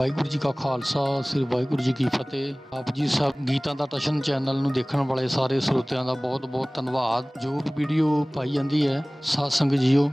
ਵਾਹਿਗੁਰੂ ਜੀ ਕਾ ਖਾਲਸਾ, ਸ੍ਰੀ ਵਾਹਿਗੁਰੂ ਜੀ ਕੀ ਫਤਿਹ। ਆਪ ਜੀ ਸਭ ਗੀਤਾਂ ਦਾ ਟਸ਼ਨ ਚੈਨਲ ਨੂੰ ਦੇਖਣ ਵਾਲੇ ਸਾਰੇ ਸਰੋਤਿਆਂ ਦਾ ਬਹੁਤ ਬਹੁਤ ਧੰਨਵਾਦ। ਜੋ ਵੀ ਵੀਡੀਓ ਪਾਈ ਜਾਂਦੀ ਹੈ ਸਾਧ ਸੰਗਤ ਜੀਓ,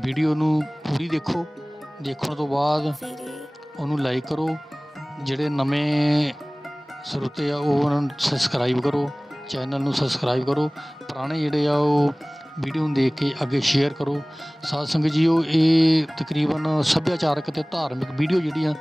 ਵੀਡੀਓ ਨੂੰ ਪੂਰੀ ਦੇਖੋ। ਦੇਖਣ ਤੋਂ ਬਾਅਦ ਉਹਨੂੰ ਲਾਈਕ ਕਰੋ। ਜਿਹੜੇ ਨਵੇਂ ਸਰੋਤੇ ਆ, ਉਹ ਉਹਨਾਂ ਨੂੰ ਸਬਸਕ੍ਰਾਈਬ ਕਰੋ। ਚੈਨਲ ਨੂੰ ਸਬਸਕ੍ਰਾਈਬ ਕਰੋ। ਪੁਰਾਣੇ ਜਿਹੜੇ ਆ, ਉਹ ਵੀਡੀਓ ਨੂੰ ਦੇਖ ਕੇ ਅੱਗੇ ਸ਼ੇਅਰ ਕਰੋ। ਸਾਧ ਸੰਗਤ ਜੀਓ, ਇਹ ਤਕਰੀਬਨ ਸੱਭਿਆਚਾਰਕ ਤੇ ਧਾਰਮਿਕ ਵੀਡੀਓ ਜਿਹੜੀਆਂ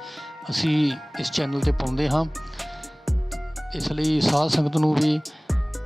ਅਸੀਂ ਇਸ ਚੈਨਲ ਤੇ ਪਾਉਂਦੇ ਹਾਂ। ਇਸ ਲਈ ਸਾਧ ਸੰਗਤ ਨੂੰ ਵੀ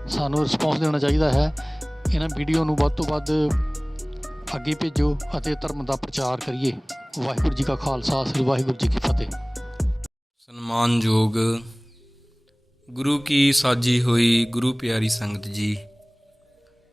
ਸਾਨੂੰ ਰਿਸਪੌਂਸ ਦੇਣਾ ਚਾਹੀਦਾ ਹੈ। ਇਹਨਾਂ ਵੀਡੀਓ ਨੂੰ ਵੱਧ ਤੋਂ ਵੱਧ ਅੱਗੇ ਭੇਜੋ ਅਤੇ ਧਰਮ ਦਾ ਪ੍ਰਚਾਰ ਕਰੀਏ। ਵਾਹਿਗੁਰੂ ਜੀ ਕਾ ਖਾਲਸਾ, ਸ੍ਰੀ ਵਾਹਿਗੁਰੂ ਜੀ ਕੀ ਫਤਿਹ। ਸਨਮਾਨਯੋਗ ਗੁਰੂ ਕੀ ਸਾਜੀ ਹੋਈ ਗੁਰੂ ਪਿਆਰੀ ਸੰਗਤ ਜੀ,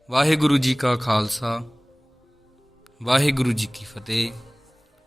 ਵਾਹਿਗੁਰੂ ਜੀ ਕਾ ਖਾਲਸਾ, ਵਾਹਿਗੁਰੂ ਜੀ ਕੀ ਫਤਿਹ।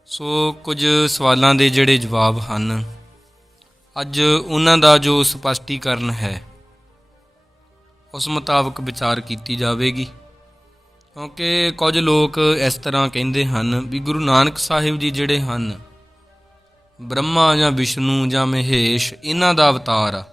ਸੋ ਕੁਝ ਸਵਾਲਾਂ ਦੇ ਜਿਹੜੇ ਜਵਾਬ ਹਨ। ਅੱਜ ਉਹਨਾਂ ਦਾ ਜੋ ਸਪਸ਼ਟੀਕਰਨ ਹੈ, ਉਸ ਮੁਤਾਬਕ ਵਿਚਾਰ ਕੀਤੀ ਜਾਵੇਗੀ। ਕਿਉਂਕਿ ਕੁਝ ਲੋਕ ਇਸ ਤਰ੍ਹਾਂ ਕਹਿੰਦੇ ਹਨ ਵੀ ਗੁਰੂ ਨਾਨਕ ਸਾਹਿਬ ਜੀ ਜਿਹੜੇ ਹਨ, ਬ੍ਰਹਮਾ ਜਾਂ ਵਿਸ਼ਨੂੰ ਜਾਂ ਮਹੇਸ਼, ਇਹਨਾਂ ਦਾ ਅਵਤਾਰ ਆ।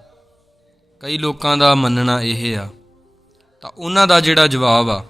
ਕਈ ਲੋਕਾਂ ਦਾ ਮੰਨਣਾ ਇਹ ਆ। ਤਾਂ ਉਹਨਾਂ ਦਾ ਜਿਹੜਾ ਜਵਾਬ ਆ,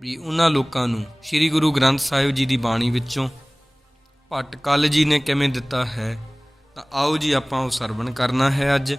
ਵੀ ਉਹਨਾਂ ਲੋਕਾਂ ਨੂੰ ਸ੍ਰੀ ਗੁਰੂ ਗ੍ਰੰਥ ਸਾਹਿਬ ਜੀ ਦੀ ਬਾਣੀ ਵਿੱਚੋਂ ਭੱਟ ਕੱਲ ਜੀ ਨੇ ਕਿਵੇਂ ਦਿੱਤਾ ਹੈ, ਤਾਂ ਆਓ ਜੀ ਆਪਾਂ ਉਹ ਸਰਵਣ ਕਰਨਾ ਹੈ ਅੱਜ।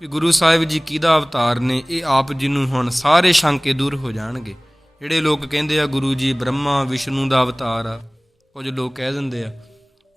ਵੀ ਗੁਰੂ ਸਾਹਿਬ ਜੀ ਕਿਹਦਾ ਅਵਤਾਰ ਨੇ, ਇਹ ਆਪ ਜੀ ਨੂੰ ਹੁਣ ਸਾਰੇ ਸ਼ੰਕੇ ਦੂਰ ਹੋ ਜਾਣਗੇ। ਜਿਹੜੇ ਲੋਕ ਕਹਿੰਦੇ ਆ, ਗੁਰੂ ਜੀ ਬ੍ਰਹਮਾ, ਵਿਸ਼ਨੂੰ ਦਾ ਅਵਤਾਰ ਆ, ਕੁਝ ਲੋਕ ਕਹਿ ਦਿੰਦੇ ਆ,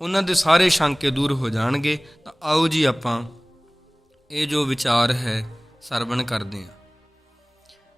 ਉਹਨਾਂ ਦੇ ਸਾਰੇ ਸ਼ੰਕੇ ਦੂਰ ਹੋ ਜਾਣਗੇ, ਤਾਂ ਆਓ ਜੀ ਆਪਾਂ ਇਹ ਜੋ ਵਿਚਾਰ ਹੈ, ਸਰਵਣ ਕਰਦੇ ਹਾਂ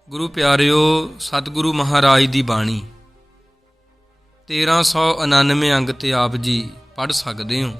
ਗੁਰੂ ਪਿਆਰਿਓ, ਸਤਿਗੁਰੂ ਮਹਾਰਾਜ ਦੀ ਬਾਣੀ। 1399 ਅੰਗ ਤੇ ਆਪ ਜੀ ਪੜ ਸਕਦੇ ਹੋ।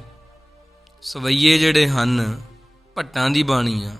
ਸਵਈਏ ਜਿਹੜੇ ਹਨ, ਭੱਟਾਂ ਦੀ ਬਾਣੀ ਆ।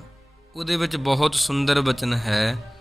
ਉਹਦੇ ਵਿੱਚ ਬਹੁਤ ਸੁੰਦਰ ਬਚਨ ਹੈ,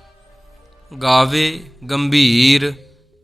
ਗਾਵੇ ਗੰਭੀਰ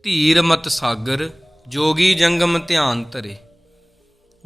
ਧੀਰ ਮਤ ਸਾਗਰ, ਜੋਗੀ ਜੰਗਮ ਧਿਆਨ ਧਰੇ।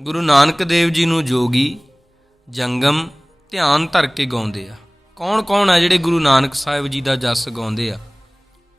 ਗੁਰੂ ਨਾਨਕ ਦੇਵ ਜੀ ਨੂੰ ਜੋਗੀ ਜੰਗਮ ਧਿਆਨ ਧਰ ਕੇ ਗਾਉਂਦੇ ਆ। ਕੌਣ ਕੌਣ ਆ ਜਿਹੜੇ ਗੁਰੂ ਨਾਨਕ ਸਾਹਿਬ ਜੀ ਦਾ ਜਸ ਗਾਉਂਦੇ ਆ?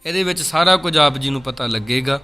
ਇਹਦੇ ਵਿੱਚ ਸਾਰਾ ਕੁਝ ਆਪ ਜੀ ਨੂੰ ਪਤਾ ਲੱਗੇਗਾ।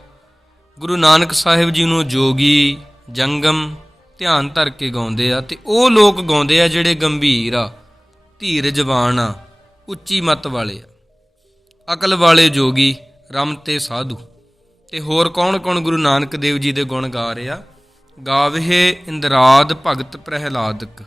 ਗੁਰੂ ਨਾਨਕ ਸਾਹਿਬ ਜੀ ਨੂੰ ਜੋਗੀ, ਜੰਗਮ, ਧਿਆਨ ਧਰ ਕੇ ਗਾਉਂਦੇ ਆ ਤੇ ਉਹ ਲੋਕ ਗਾਉਂਦੇ ਆ ਜਿਹੜੇ ਗੰਭੀਰ ਆ ਧੀਰ ਜਵਾਨ ਆ, ਉੱਚੀ ਮਤ ਵਾਲੇ ਆ। ਅਕਲ ਵਾਲੇ ਜੋਗੀ, ਰਮ ਤੇ ਸਾਧੂ। ਤੇ ਹੋਰ ਕੌਣ ਕੌਣ ਗੁਰੂ ਨਾਨਕ ਦੇਵ ਜੀ ਦੇ ਗੁਣ ਗਾ ਰਿਹਾ ਗਾਵਹਿ ਇੰਦਰਾਦ ਭਗਤ ਪ੍ਰਹਿਲਾਦਕ।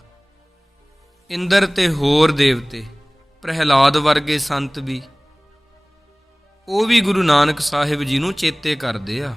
ਇੰਦਰ ਤੇ ਹੋਰ ਦੇਵਤੇ, ਪ੍ਰਹਿਲਾਦ ਵਰਗੇ ਸੰਤ ਵੀ। ਉਹ ਵੀ ਗੁਰੂ ਨਾਨਕ ਸਾਹਿਬ ਜੀ ਨੂੰ ਚੇਤੇ ਕਰਦੇ ਆ।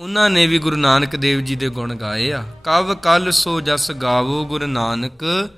ਉਹਨਾਂ ਨੇ ਵੀ ਗੁਰੂ ਨਾਨਕ ਦੇਵ ਜੀ ਦੇ ਗੁਣ ਗਾਏ ਆ। ਕਵ ਕਲ ਸੋ ਜਸ ਗਾਵੋ ਗੁਰੂ ਨਾਨਕ,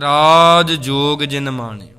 ਰਾਜ ਜੋਗ ਜਿਨ ਮਾਣਿਓ।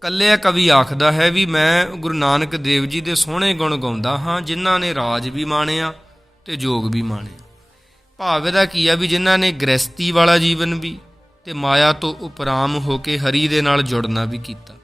ਕੱਲਿਆ ਕਵੀ ਆਖਦਾ ਹੈ ਵੀ ਮੈਂ ਗੁਰੂ ਨਾਨਕ ਦੇਵ ਜੀ ਦੇ ਸੋਹਣੇ ਗੁਣ ਗਾਉਂਦਾ ਹਾਂ, ਜਿਨ੍ਹਾਂ ਨੇ ਰਾਜ ਵੀ ਮਾਣਿਆ ਤੇ ਜੋਗ ਵੀ ਮਾਣਿਆ। ਭਾਵ ਦਾ ਕੀ ਆ ਵੀ ਜਿਨ੍ਹਾਂ ਨੇ ਗ੍ਰਸਤੀ ਵਾਲਾ ਜੀਵਨ ਵੀ ਤੇ ਮਾਇਆ ਤੋਂ ਉਪਰਾਮ ਹੋ ਕੇ ਹਰੀ ਦੇ ਨਾਲ ਜੁੜਨਾ ਵੀ ਕੀਤਾ।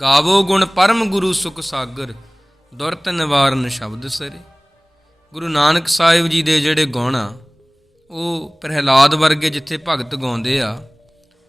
ਗਾਵੋ ਗੁਣ ਪਰਮ ਗੁਰੂ ਸੁਖ ਸਾਗਰ, ਦੁਰਤ ਨਿਵਾਰਨ ਸ਼ਬਦ ਸਰੇ। ਗੁਰੂ ਨਾਨਕ ਸਾਹਿਬ ਜੀ ਦੇ ਜਿਹੜੇ ਗੁਣ ਆ, ਉਹ ਪ੍ਰਹਿਲਾਦ ਵਰਗੇ ਜਿੱਥੇ ਭਗਤ ਗਾਉਂਦੇ ਆ,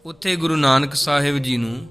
ਉੱਥੇ ਗੁਰੂ ਨਾਨਕ ਸਾਹਿਬ ਜੀ ਨੂੰ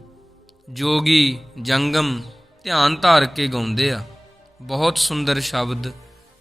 ਜੋਗੀ, ਜੰਗਮ, ਧਿਆਨ ਧਾਰ ਕੇ ਗਾਉਂਦੇ ਆ। ਬਹੁਤ ਸੁੰਦਰ ਸ਼ਬਦ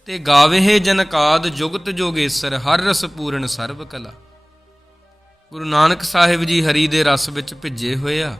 ਤੇ ਗਾਵੇਹ ਜਨਕਾਦ ਜੁਗਤ ਜੋਗੇਸਰ, ਹਰ ਰਸ ਪੂਰਨ ਸਰਬ ਕਲਾ। ਗੁਰੂ ਨਾਨਕ ਸਾਹਿਬ ਜੀ ਹਰੀ ਦੇ ਰਸ ਵਿੱਚ ਭਿੱਜੇ ਹੋਏ ਆ।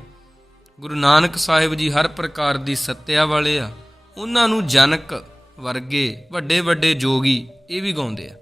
ਗੁਰੂ ਨਾਨਕ ਸਾਹਿਬ ਜੀ ਹਰ ਪ੍ਰਕਾਰ ਦੀ ਸੱਤਿਆ ਵਾਲੇ ਆ। ਉਹਨਾਂ ਨੂੰ ਜਨਕ ਵਰਗੇ ਵੱਡੇ ਵੱਡੇ ਜੋਗੀ ਇਹ ਵੀ ਗਾਉਂਦੇ ਆ।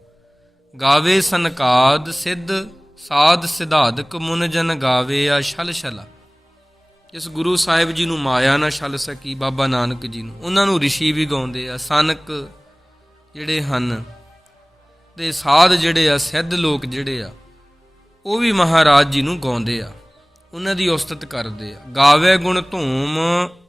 ਗਾਵੇ ਸੰਕਾਦ ਸਿੱਧ, ਸਾਧ ਸਿਧਾਦਕ ਮੁਨ ਜਨ ਗਾਵੇ ਆ ਛਲ ਛਲਾ। ਜਿਸ ਗੁਰੂ ਸਾਹਿਬ ਜੀ ਨੂੰ ਮਾਇਆ ਨਾ ਛਲ ਸਕੀ, ਬਾਬਾ ਨਾਨਕ ਜੀ ਨੂੰ। ਉਹਨਾਂ ਨੂੰ ઋષਿ ਵੀ ਗਾਉਂਦੇ ਆ, ਸਨਕ ਜਿਹੜੇ ਹਨ, ਤੇ ਸਾਧ ਜਿਹੜੇ ਆ, ਸਿੱਧ ਲੋਕ ਜਿਹੜੇ ਆ, ਉਹ ਵੀ ਮਹਾਰਾਜ ਜੀ ਨੂੰ ਗਾਉਂਦੇ ਆ। ਉਹਨਾਂ ਦੀ ਉਸਤਤ ਕਰਦੇ ਆ। ਗਾਵੇ ਗੁਣ ਧੂਮ,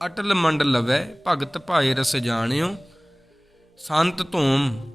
ਅਟਲ ਮੰਡ ਲਵੈ, ਭਗਤ ਭਾਏ ਰਸ ਜਾਣਿਓ। ਸੰਤ ਧੂਮ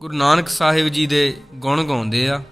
ਗੁਰੂ ਨਾਨਕ ਸਾਹਿਬ ਜੀ ਦੇ ਗੁਣ ਗਾਉਂਦੇ ਆ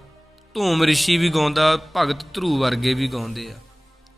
ਧੂਮ ઋષਿ ਵੀ ਗਾਉਂਦਾ ਭਗਤ ਧਰੂ ਵਰਗੇ ਵੀ ਗਾਉਂਦੇ ਆ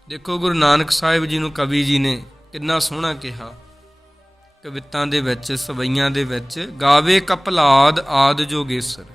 ਦੇਖੋ ਗੁਰੂ ਨਾਨਕ ਸਾਹਿਬ ਜੀ ਨੂੰ ਕਵੀ ਜੀ ਨੇ ਕਿੰਨਾ ਸੋਹਣਾ ਕਿਹਾ ਕਵਿਤਾਂ ਦੇ ਵਿੱਚ ਸਵਈਆਂ ਦੇ ਵਿੱਚ ਗਾਵੇ ਕਪਲਾਦ ਆਦ ਜੋਗੇਸਰ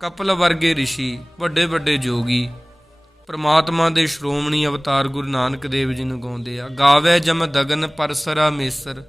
ਕਪਲ ਵਰਗੇ ઋષਿ ਵੱਡੇ ਵੱਡੇ ਜੋਗੀ ਪ੍ਰਮਾਤਮਾ ਦੇ ਸ਼੍ਰੋਮਣੀ ਅਵਤਾਰ ਗੁਰੂ ਨਾਨਕ ਦੇਵ ਜੀ ਨੂੰ ਗਾਉਂਦੇ ਆ ਗਾਵੇ ਜਮ ਦਗਨ ਪਰਸਰਾ ਮੇਸਰ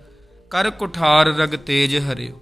ਕਰ ਕੁਠਾਰ ਰਗ ਤੇਜ ਹਰਿਓ।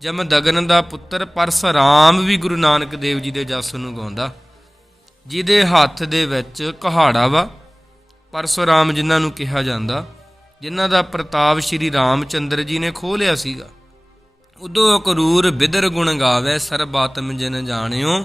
ਜਮ ਦਗਨ ਦਾ ਪੁੱਤਰ ਪਰਸਰਾਮ ਵੀ ਗੁਰੂ ਨਾਨਕ ਦੇਵ ਜੀ ਦੇ ਜਸ ਨੂੰ ਗਾਉਂਦਾ। ਜਿਹਦੇ ਹੱਥ ਦੇ ਵਿੱਚ ਕਹਾੜਾ ਵਾ, ਪਰਸਰਾਮ ਜਿਨ੍ਹਾਂ ਨੂੰ ਕਿਹਾ ਜਾਂਦਾ, ਜਿਨ੍ਹਾਂ ਦਾ ਪ੍ਰਤਾਪ ਸ਼੍ਰੀ ਰਾਮਚੰਦਰ ਜੀ ਨੇ ਖੋਹ ਲਿਆ ਸੀਗਾ। ਉਦੋਂ ਕਰੂਰ ਬਿਦਰ ਗੁਣ ਗਾਵੇ ਸਰਬਾਤਮ ਜਨ ਜਾਣਿਓ,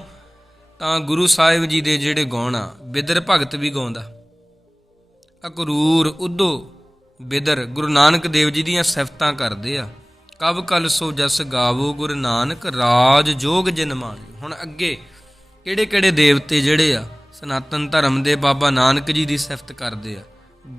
ਤਾਂ ਗੁਰੂ ਸਾਹਿਬ ਜੀ ਦੇ ਜਿਹੜੇ ਗਾਉਣਾ, ਬਿਦਰ ਭਗਤ ਵੀ ਗਾਉਂਦਾ। ਅਕਰੂਰ ਉਦੋਂ ਬਿਦਰ ਗੁਰੂ ਨਾਨਕ ਦੇਵ ਜੀ ਦੀਆਂ ਸਿਫਤਾਂ ਕਰਦੇ ਆ। ਕਬ ਕਲ ਸੋ ਜਸ ਗਾਵੋ ਗੁਰੂ ਨਾਨਕ, ਰਾਜ ਜੋਗ ਜਿਨ ਮਾਣਿਓ। ਹੁਣ ਅੱਗੇ ਕਿਹੜੇ ਕਿਹੜੇ ਦੇਵਤੇ ਜਿਹੜੇ ਆ, ਸਨਾਤਨ ਧਰਮ ਦੇ ਬਾਬਾ ਨਾਨਕ ਜੀ ਦੀ ਸਿਫਤ ਕਰਦੇ ਆ।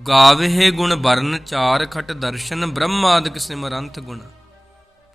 ਗਾਵੇ ਗੁਣ ਵਰਨ, ਚਾਰ ਖਟ ਦਰਸ਼ਨ, ਬ੍ਰਹਮਾਦਿਕ ਸਿਮਰੰਥ ਗੁਣ।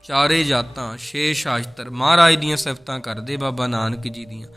ਚਾਰੇ ਜਾਤਾਂ ਛੇ ਸ਼ਾਸਤਰ ਮਹਾਰਾਜ ਦੀਆਂ ਸਿਫਤਾਂ ਕਰਦੇ ਬਾਬਾ ਨਾਨਕ ਜੀ ਦੀਆਂ।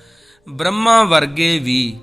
ਬ੍ਰਹਮਾ ਵਰਗੇ ਵੀ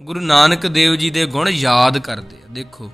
ਗੁਰੂ ਨਾਨਕ ਦੇਵ ਜੀ ਦੇ ਗੁਣ ਯਾਦ ਕਰਦੇ ਆ। ਦੇਖੋ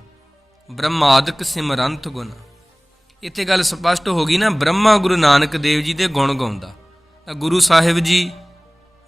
ਬ੍ਰਹਮਾਦਿਕ ਸਿਮਰੰਥ ਗੁਣ। ਇੱਥੇ ਗੱਲ ਸਪਸ਼ਟ ਹੋ ਗਈ ਨਾ, ਬ੍ਰਹਮਾ ਗੁਰੂ ਨਾਨਕ ਦੇਵ ਜੀ ਦੇ ਗੁਣ ਗਾਉਂਦਾ। ਤਾਂ ਗੁਰੂ ਸਾਹਿਬ ਜੀ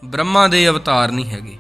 ਬ੍ਰਹਮਾ ਦੇ ਅਵਤਾਰ ਨਹੀਂ ਹੈਗੇ।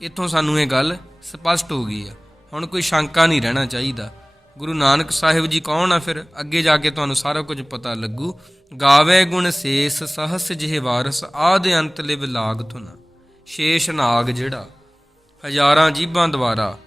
ਇੱਥੋਂ ਸਾਨੂੰ ਇਹ ਗੱਲ ਸਪਸ਼ਟ ਹੋ ਗਈ ਆ। ਹੁਣ ਕੋਈ ਸ਼ੰਕਾ ਨਹੀਂ ਰਹਿਣਾ ਚਾਹੀਦਾ। ਗੁਰੂ ਨਾਨਕ ਸਾਹਿਬ ਜੀ ਕੌਣ ਆ ਫਿਰ? ਅੱਗੇ ਜਾ ਕੇ ਤੁਹਾਨੂੰ ਸਾਰਾ ਕੁਝ ਪਤਾ ਲੱਗੂ। ਗਾਵੇ ਗੁਣ ਸੇਸ ਸਹਸ ਜਿਹੇ ਵਾਰਸ, ਆਦ ਅੰਤ ਲਿਵ ਲਾਗ ਤੁਨਾ ਸ਼ੇਸ਼ ਨਾਗ ਜਿਹੜਾ, ਹਜ਼ਾਰਾਂ ਜੀਬਾਂ ਦੁਆਰਾ,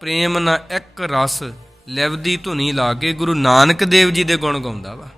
ਪ੍ਰੇਮ ਨਾ ਇੱਕ ਰਸ ਲਿਵਦੀ ਧੁਨੀ ਲਾ ਕੇ ਗੁਰੂ ਨਾਨਕ ਦੇਵ ਜੀ ਦੇ ਗੁਣ ਗਾਉਂਦਾ ਵਾ।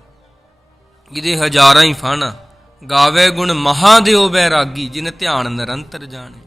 ਜਿਹਦੇ ਹਜ਼ਾਰਾਂ ਹੀ ਫਾਣਾ। ਗਾਵੇ ਗੁਣ ਮਹਾਦੇਵ ਬੈਰਾਗੀ ਜਿਨ ਧਿਆਨ ਨਿਰੰਤਰ ਜਾਣੇ।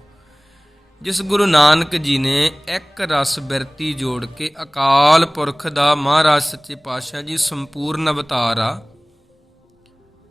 ਜਿਸ ਗੁਰੂ ਨਾਨਕ ਜੀ ਨੇ ਇੱਕ ਰਸ ਬਿਰਤੀ ਜੋੜ ਕੇ ਅਕਾਲ ਪੁਰਖ ਦਾ ਮਹਾਰਾਜ ਸੱਚੇ ਪਾਤਸ਼ਾਹ ਜੀ ਸੰਪੂਰਨ ਅਵਤਾਰ ਆ,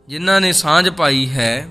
ਜਿਨ੍ਹਾਂ ਨੇ ਸਾਂਝ ਪਾਈ ਹੈ,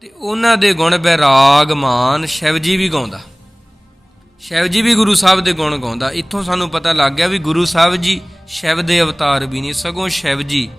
ਤੇ ਉਹਨਾਂ ਦੇ ਗੁਣ ਬੈਰਾਗਮਾਨ ਸ਼ਿਵ ਜੀ ਵੀ ਗਾਉਂਦਾ। ਸ਼ਿਵ ਜੀ ਵੀ ਗੁਰੂ ਸਾਹਿਬ ਦੇ ਗੁਣ ਗਾਉਂਦਾ। ਇੱਥੋਂ ਸਾਨੂੰ ਪਤਾ ਲੱਗ ਗਿਆ ਵੀ ਗੁਰੂ ਸਾਹਿਬ ਜੀ ਸ਼ਿਵ ਦੇ ਅਵਤਾਰ ਵੀ ਨਹੀਂ ਸਗੋਂ ਸ਼ਿਵ ਜੀ,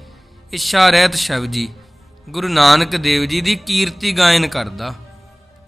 ਇੱਛਾ ਰਹਿਤ ਸ਼ਿਵ ਜੀ। ਗੁਰੂ ਨਾਨਕ ਦੇਵ ਜੀ ਦੀ ਕੀਰਤੀ ਗਾਇਨ ਕਰਦਾ।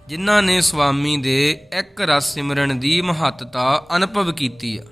ਜਿਨ੍ਹਾਂ ਨੇ ਸੁਆਮੀ ਦੇ ਇੱਕ ਰਸ ਸਿਮਰਨ ਦੀ ਮਹੱਤਤਾ ਅਨੁਭਵ ਕੀਤੀ ਆ।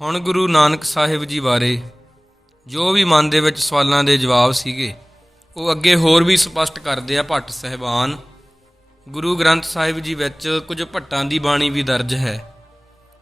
ਹੁਣ ਗੁਰੂ ਨਾਨਕ ਸਾਹਿਬ ਜੀ ਬਾਰੇ ਜੋ ਵੀ ਮਨ ਦੇ ਵਿੱਚ ਸਵਾਲਾਂ ਦੇ ਜਵਾਬ ਸੀਗੇ, ਉਹ ਅੱਗੇ ਹੋਰ ਵੀ ਸਪਸ਼ਟ ਕਰਦੇ ਆ ਭੱਟ ਸਹਿਬਾਨ। ਗੁਰੂ ਗ੍ਰੰਥ ਸਾਹਿਬ ਜੀ ਵਿੱਚ ਕੁਝ ਭੱਟਾਂ ਦੀ ਬਾਣੀ ਵੀ ਦਰਜ ਹੈ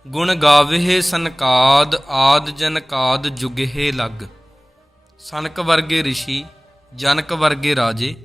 ਗੁਣ ਗਾਵੇ ਸੰਕਾਦ ਆਦ ਜਨਕਾਦ ਜੁਗਹਿ ਲੱਗ ਸਨਕ ਵਰਗੇ ઋષਿ ਜਨਕ ਵਰਗੇ ਰਾਜੇ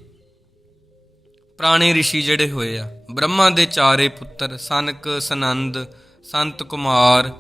ਪੁਰਾਣੇ ઋષਿ ਜਿਹੜੇ ਹੋਏ ਆ ਬ੍ਰਹਮਾ ਦੇ ਚਾਰੇ ਪੁੱਤਰ ਸਨਕ ਸਨੰਦ ਸੰਤ ਕੁਮਾਰ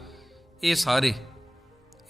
ਇਹ ਸਾਰੇ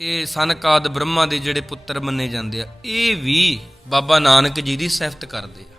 ਇਹ ਸਨਕਾਦ ਬ੍ਰਹਮਾ ਦੇ ਜਿਹੜੇ ਪੁੱਤਰ ਮੰਨੇ ਜਾਂਦੇ ਆ ਇਹ ਵੀ ਬਾਬਾ ਨਾਨਕ ਜੀ ਦੀ ਸਿਫਤ ਕਰਦੇ ਆ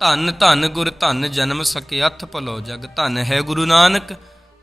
ਧੰਨ ਧੰਨ ਗੁਰ, ਧੰਨ ਜਨਮ ਸਕੇ ਅਥ ਭਲੋ ਜਗ। ਧੰਨ ਹੈ ਗੁਰੂ ਨਾਨਕ,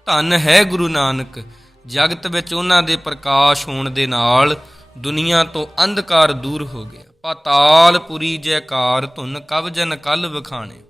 ਧੰਨ ਹੈ ਗੁਰੂ ਨਾਨਕ। ਜਗਤ ਵਿੱਚ ਉਹਨਾਂ ਦੇ ਪ੍ਰਕਾਸ਼ ਹੋਣ ਦੇ ਨਾਲ ਦੁਨੀਆ ਤੋਂ ਅੰਧਕਾਰ ਦੂਰ ਹੋ ਗਿਆ। ਪਾਤਾਲ ਪੁਰੀ ਜੈਕਾਰ ਧੁਨ ਕਵ ਜਨ ਕਲ ਵਿਖਾਣੇ।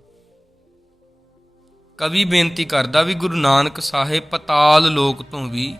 ਕਵੀ ਬੇਨਤੀ ਕਰਦਾ ਵੀ ਗੁਰੂ ਨਾਨਕ ਸਾਹਿਬ ਪਤਾਲ ਲੋਕ ਤੋਂ ਵੀ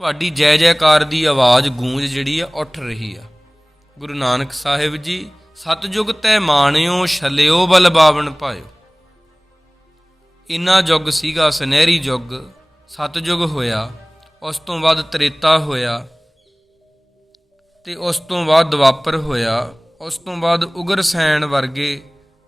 ਤੁਹਾਡੀ ਜੈ ਜੈਕਾਰ ਦੀ ਆਵਾਜ਼ ਗੂੰਜ ਜਿਹੜੀ ਆ, ਉੱਠ ਰਹੀ ਆ। ਗੁਰੂ ਨਾਨਕ ਸਾਹਿਬ ਜੀ ਸਤਜੁਗ ਤੈ ਮਾਣਿਓ, ਛਲਿਓ, ਬਲ ਬਾਵਣ ਪਾਇਓ। ਇਨਾ ਯੁੱਗ ਸੀਗਾ ਸੁਨਹਿਰੀ ਯੁੱਗ ਸਤਜੁਗ ਹੋਇਆ, ਉਸ ਤੋਂ ਬਾਅਦ ਤ੍ਰੇਤਾ ਹੋਇਆ, ਤੇ ਉਸ ਤੋਂ ਬਾਅਦ ਦਵਾਪਰ ਹੋਇਆ, ਉਸ ਤੋਂ ਬਾਅਦ ਉਗਰਸੈਨ ਵਰਗੇ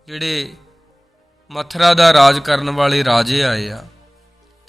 ਜਿਹੜੇ ਮਥਰਾ ਦਾ ਰਾਜ ਕਰਨ ਵਾਲੇ ਰਾਜੇ ਆਏ ਆ,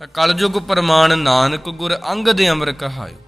ਤਾਂ ਕਲਯੁਗ ਪ੍ਰਮਾਣ ਨਾਨਕ ਗੁਰ ਅੰਗ ਦੇ ਅੰਮ੍ਰਿਤ ਕਹਾਇਓ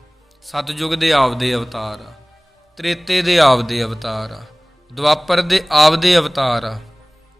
ਸਤਜੁਗ ਦੇ ਆਪਦੇ ਅਵਤਾਰ ਆ, ਤ੍ਰੇਤੇ ਦੇ ਆਪਦੇ ਅਵਤਾਰ ਆ। ਦਵਾਪਰ ਦੇ ਆਪਦੇ ਅਵਤਾਰ ਆ।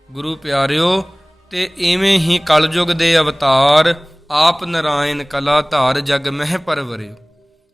ਗੁਰੂ ਪਿਆਰਿਓ, ਤੇ ਐਵੇਂ ਹੀ ਕਲਯੁਗ ਦੇ ਅਵਤਾਰ, ਆਪ ਨਰਾਇਣ ਕਲਾ ਧਾਰ ਜਗ ਮਹਿ ਪਰਵਰਿਓ।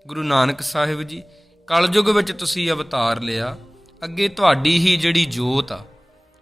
ਗੁਰੂ ਨਾਨਕ ਸਾਹਿਬ ਜੀ, ਕਲਯੁਗ ਵਿੱਚ ਤੁਸੀਂ ਅਵਤਾਰ ਲਿਆ, ਅੱਗੇ ਤੁਹਾਡੀ ਹੀ ਜਿਹੜੀ ਜੋਤ ਆ।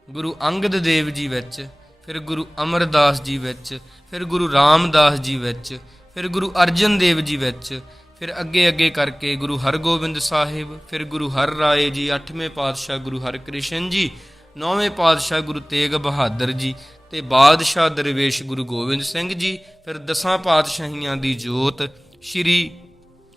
ਗੁਰੂ ਅੰਗਦ ਦੇਵ ਜੀ ਵਿੱਚ, ਫਿਰ ਗੁਰੂ ਅਮਰਦਾਸ ਜੀ ਵਿੱਚ, ਫਿਰ ਗੁਰੂ ਰਾਮਦਾਸ ਜੀ ਵਿੱਚ, ਫਿਰ ਗੁਰੂ ਅਰਜਨ ਦੇਵ ਜੀ ਵਿੱਚ ਫਿਰ ਅੱਗੇ ਅੱਗੇ ਕਰਕੇ ਗੁਰੂ ਹਰਗੋਬਿੰਦ ਸਾਹਿਬ, ਫਿਰ ਗੁਰੂ ਹਰ ਰਾਏ ਜੀ 8ਵੇਂ ਪਾਤਸ਼ਾਹ ਗੁਰੂ ਹਰਕ੍ਰਿਸ਼ਨ ਜੀ 9ਵੇਂ ਪਾਤਸ਼ਾਹ ਗੁਰੂ ਤੇਗ ਬਹਾਦਰ ਜੀ ਤੇ ਬਾਦਸ਼ਾਹ ਦਰਵੇਸ਼ ਗੁਰੂ ਗੋਬਿੰਦ ਸਿੰਘ ਜੀ, ਫਿਰ ਦਸਾਂ ਪਾਤਸ਼ਾਹੀਆਂ ਦੀ ਜੋਤ, ਸ਼੍ਰੀ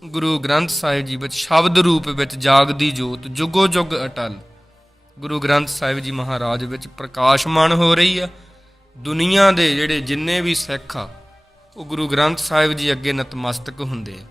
ਗੁਰੂ ਗ੍ਰੰਥ ਸਾਹਿਬ ਜੀ ਵਿੱਚ ਸ਼ਬਦ ਰੂਪ ਵਿੱਚ ਜਾਗਦੀ ਜੋਤ, ਜੁਗੋ ਜੁਗ ਅਟਲ। ਗੁਰੂ ਗ੍ਰੰਥ ਸਾਹਿਬ ਜੀ ਮਹਾਰਾਜ ਵਿੱਚ ਪ੍ਰਕਾਸ਼ਮਾਨ ਹੋ ਰਹੀ ਆ। ਦੁਨੀਆ ਦੇ ਜਿਹੜੇ ਜਿੰਨੇ ਵੀ ਸਿੱਖ ਆ, ਉਹ ਗੁਰੂ ਗ੍ਰੰਥ ਸਾਹਿਬ ਜੀ ਅੱਗੇ ਨਤਮਸਤਕ ਹੁੰਦੇ ਆ।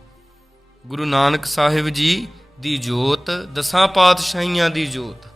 ਗੁਰੂ ਨਾਨਕ ਸਾਹਿਬ ਜੀ ਦੀ ਜੋਤ, ਦਸਾਂ ਪਾਤਸ਼ਾਹੀਆਂ ਦੀ ਜੋਤ।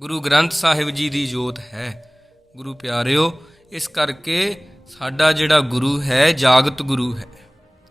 ਗੁਰੂ ਗ੍ਰੰਥ ਸਾਹਿਬ ਜੀ ਦੀ ਜੋਤ ਹੈ। ਗੁਰੂ ਪਿਆਰਿਓ, ਇਸ ਕਰਕੇ ਸਾਡਾ ਜਿਹੜਾ ਗੁਰੂ ਹੈ, ਜਾਗਤ ਗੁਰੂ ਹੈ।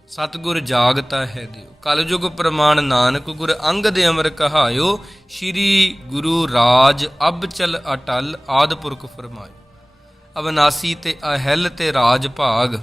ਸਤਿਗੁਰ ਜਾਗਤਾ ਹੈ ਦਿਓ। ਕਲਯੁਗ ਪ੍ਰਮਾਣ ਨਾਨਕ ਗੁਰ ਅੰਗ ਦੇ ਅਮਰ ਕਹਾਇਓ, ਸ੍ਰੀ ਗੁਰੂ ਰਾਜ ਅਬ ਚਲ ਅਟਲ ਆਦ ਪੁਰਖ ਫਰਮਾਇਓ। ਅਵਨਾਸੀ ਤੇ ਅਹਿਲ ਤੇ ਰਾਜ ਭਾਗ,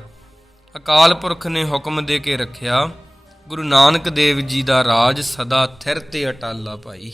ਅਕਾਲ ਪੁਰਖ ਨੇ ਹੁਕਮ ਦੇ ਕੇ ਰੱਖਿਆ ਗੁਰੂ ਨਾਨਕ ਦੇਵ ਜੀ ਦਾ ਰਾਜ ਸਦਾ ਥਿਰ ਤੇ ਅਟਾਲਾ ਭਾਈ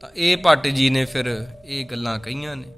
ਤਾਂ ਇਹ ਭੱਟ ਜੀ ਨੇ ਫਿਰ ਇਹ ਗੱਲਾਂ ਕਹੀਆਂ ਨੇ।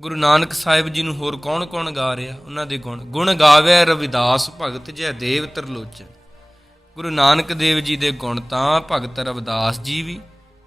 ਗੁਰੂ ਨਾਨਕ ਸਾਹਿਬ ਜੀ ਨੂੰ ਹੋਰ ਕੌਣ-ਕੌਣ ਗਾ ਰਿਹਾ? ਉਹਨਾਂ ਦੇ ਗੁਣ। ਗੁਣ ਗਾਵੇ ਰਵਿਦਾਸ ਭਗਤ ਜੈ ਦੇਵ ਤਰਲੋਚਨ ਗੁਰੂ ਨਾਨਕ ਦੇਵ ਜੀ ਦੇ ਗੁਣ ਤਾਂ ਭਗਤ ਰਵਿਦਾਸ ਜੀ ਵੀ,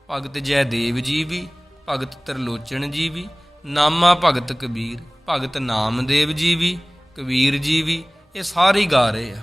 ਭਗਤ ਜੈ ਦੇਵ ਜੀ ਵੀ, ਭਗਤ ਤਰਲੋਚਨ ਜੀ ਵੀ, ਨਾਮਾ ਭਗਤ ਕਬੀਰ, ਭਗਤ ਨਾਮਦੇਵ ਜੀ ਵੀ, ਕਬੀਰ ਜੀ ਵੀ, ਇਹ ਸਾਰੇ ਗਾ ਰਹੇ ਆ।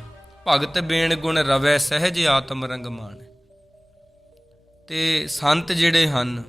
ਭਗਤ ਬੇਣ ਗੁਣ ਰਵੈ ਸਹਿਜ ਆਤਮ ਰੰਗ ਮਾਣ। ਤੇ ਸੰਤ ਜਿਹੜੇ ਹਨ,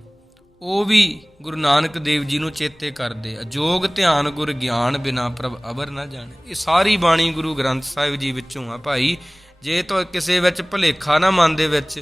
ਉਹ ਵੀ ਗੁਰੂ ਨਾਨਕ ਦੇਵ ਜੀ ਨੂੰ ਚੇਤੇ ਕਰਦੇ ਆ। ਜੋਗ ਧਿਆਨ ਗੁਰ ਗਿਆਨ ਬਿਨਾ ਪ੍ਰਭ ਅਵਰ ਨਾ ਜਾਣੇ। ਇਹ ਸਾਰੀ ਬਾਣੀ ਗੁਰੂ ਗ੍ਰੰਥ ਸਾਹਿਬ ਜੀ ਵਿੱਚੋਂ ਆ ਭਾਈ। ਜੇ ਤਾਂ ਕਿਸੇ ਵਿੱਚ ਭਲੇਖਾ ਨਾ ਮਨ ਦੇ ਵਿੱਚ,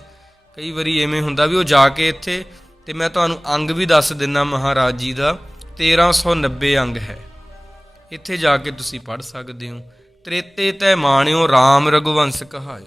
ਕਈ ਵਾਰੀ ਐਵੇਂ ਹੁੰਦਾ ਵੀ ਉਹ ਜਾ ਕੇ ਇੱਥੇ, ਤੇ ਮੈਂ ਤੁਹਾਨੂੰ ਅੰਗ ਵੀ ਦੱਸ ਦਿੰਨਾ ਮਹਾਰਾਜ ਜੀ ਦਾ 1390 ਅੰਗ ਹੈ। ਇੱਥੇ ਜਾ ਕੇ ਤੁਸੀਂ ਪੜ ਸਕਦੇ ਹੋ। ਤ੍ਰੇਤੇ ਤੈ ਮਾਣਿਓ RAM ਰਘੁਵੰਸ਼ ਕਹਾਇਓ।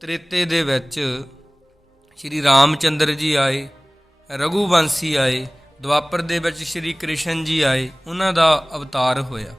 ਤ੍ਰੇਤੇ ਦੇ ਵਿੱਚ ਸ਼੍ਰੀ ਰਾਮਚੰਦਰ ਜੀ ਆਏ, ਰਘੁਵੰਸ਼ੀ ਆਏ ਦੁਆਪਰ ਦੇ ਵਿੱਚ ਸ਼੍ਰੀ ਕ੍ਰਿਸ਼ਨ ਜੀ ਆਏ, ਉਹਨਾਂ ਦਾ ਅਵਤਾਰ ਹੋਇਆ।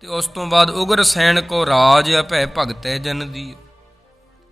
ਤੇ ਉਸ ਤੋਂ ਬਾਅਦ ਉਗਰ ਸੈਨ ਕੋ ਰਾਜ ਭੈ ਭਗਤੈ ਜਨ ਦੀ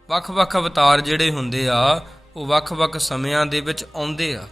ਵੱਖ-ਵੱਖ ਅਵਤਾਰ ਜਿਹੜੇ ਹੁੰਦੇ ਆ, ਉਹ ਵੱਖ-ਵੱਖ ਸਮਿਆਂ ਦੇ ਵਿੱਚ ਆਉਂਦੇ ਆ,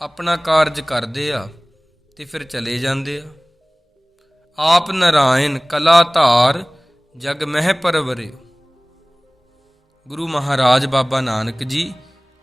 ਆਪਣਾ ਕਾਰਜ ਕਰਦੇ ਆ, ਤੇ ਫਿਰ ਚਲੇ ਜਾਂਦੇ ਆ। ਆਪ ਨਰਾਇਣ ਕਲਾ ਧਾਰ ਜਗ ਮਹਿ ਪਰਵਰਿਓ ਗੁਰੂ ਮਹਾਰਾਜ ਬਾਬਾ ਨਾਨਕ ਜੀ,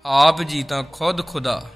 ਆਪ ਜੀ ਤਾਂ ਖੁਦ ਖੁਦਾ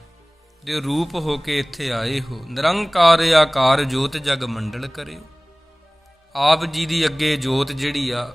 ਦੇ ਰੂਪ ਹੋ ਕੇ ਇੱਥੇ ਆਏ ਹੋ। ਨਿਰੰਕਾਰ ਆਕਾਰ ਜੋਤ ਜਗ ਮੰਡਲ ਕਰਿਓ ਆਪ ਜੀ ਦੀ ਅੱਗੇ ਜੋਤ ਜਿਹੜੀ ਆ,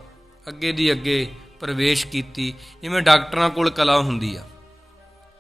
ਅੱਗੇ ਦੀ ਅੱਗੇ ਪ੍ਰਵੇਸ਼ ਕੀਤੀ, ਜਿਵੇਂ ਡਾਕਟਰਾਂ ਕੋਲ ਕਲਾ ਹੁੰਦੀ ਆ।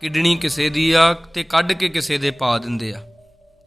ਕਿਡਨੀ ਕਿਸੇ ਦੀ ਆ ਤੇ ਕੱਢ ਕੇ ਕਿਸੇ ਦੇ ਪਾ ਦਿੰਦੇ ਆ।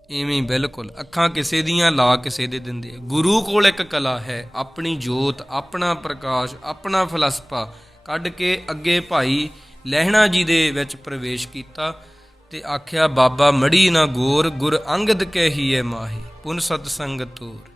ਇਵੇਂ ਬਿਲਕੁਲ, ਅੱਖਾਂ ਕਿਸੇ ਦੀਆਂ, ਲਾ ਕਿਸੇ ਦੇ ਦਿੰਦੇ ਗੁਰੂ ਕੋਲ ਇੱਕ ਕਲਾ ਹੈ, ਆਪਣੀ ਜੋਤ, ਆਪਣਾ ਪ੍ਰਕਾਸ਼, ਆਪਣਾ ਫਲਸਫਾ। ਕੱਢ ਕੇ ਅੱਗੇ ਭਾਈ ਲਹਿਣਾ ਜੀ ਦੇ ਵਿੱਚ ਪ੍ਰਵੇਸ਼ ਕੀਤਾ ਤੇ ਆਖਿਆ, ਬਾਬਾ ਮੜੀ ਨਾ ਗੋਰ, ਗੁਰ ਅੰਗਦ ਕੇ ਹੀ ਹੈ ਮਾਹੀ, ਪੁਨ ਸਤ ਸੰਗ ਤੂਰ।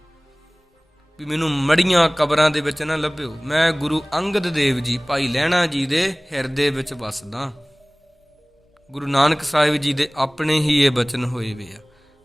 ਵੀ ਮੈਨੂੰ ਮੜੀਆਂ ਕਬਰਾਂ ਦੇ ਵਿੱਚ ਨਾ ਲੱਭਿਓ। ਮੈਂ ਗੁਰੂ ਅੰਗਦ ਦੇਵ ਜੀ, ਭਾਈ ਲਹਿਣਾ ਜੀ ਦੇ ਹਿਰਦੇ ਵਿੱਚ ਵਸਦਾ। ਗੁਰੂ ਨਾਨਕ ਸਾਹਿਬ ਜੀ ਦੇ ਆਪਣੇ ਹੀ ਇਹ ਬਚਨ ਹੋਏ ਵੇ ਆ।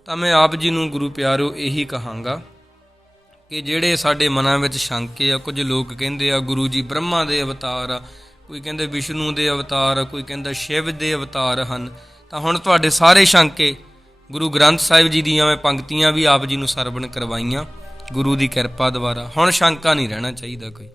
ਤਾਂ ਮੈਂ ਆਪ ਜੀ ਨੂੰ ਗੁਰੂ ਪਿਆਰਿਓ ਇਹੀ ਕਹਾਂਗਾ ਕਿ ਜਿਹੜੇ ਸਾਡੇ ਮਨਾਂ ਵਿੱਚ ਸ਼ੰਕੇ ਆ, ਕੁਝ ਲੋਕ ਕਹਿੰਦੇ ਆ, ਗੁਰੂ ਜੀ ਬ੍ਰਹਮਾ ਦੇ ਅਵਤਾਰ ਆ, ਕੋਈ ਕਹਿੰਦੇ ਵਿਸ਼ਨੂੰ ਦੇ ਅਵਤਾਰ ਆ, ਕੋਈ ਕਹਿੰਦਾ ਸ਼ਿਵ ਦੇ ਅਵਤਾਰ ਹਨ, ਤਾਂ ਹੁਣ ਤੁਹਾਡੇ ਸਾਰੇ ਸ਼ੰਕੇ ਗੁਰੂ ਗ੍ਰੰਥ ਸਾਹਿਬ ਜੀ ਦੀਆਂ ਮੈਂ ਪੰਕਤੀਆਂ ਵੀ ਆਪ ਜੀ ਨੂੰ ਸਰਵਣ ਕਰਵਾਈਆਂ, ਗੁਰੂ ਦੀ ਕਿਰਪਾ ਦੁਆਰਾ। ਹੁਣ ਸ਼ੰਕਾ ਨਹੀਂ ਰਹਿਣਾ ਚਾਹੀਦਾ ਕੋਈ।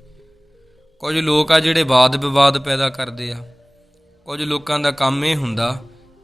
ਕੁਝ ਲੋਕ ਆ ਜਿਹੜੇ ਵਾਦ ਵਿਵਾਦ ਪੈਦਾ ਕਰਦੇ ਆ, ਕੁਝ ਲੋਕਾਂ ਦਾ ਕੰਮ ਇਹ ਹੁੰਦਾ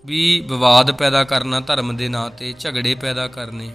ਵੀ ਵਿਵਾਦ ਪੈਦਾ ਕਰਨਾ ਧਰਮ ਦੇ ਨਾਂ ਤੇ, ਝਗੜੇ ਪੈਦਾ ਕਰਨੇ।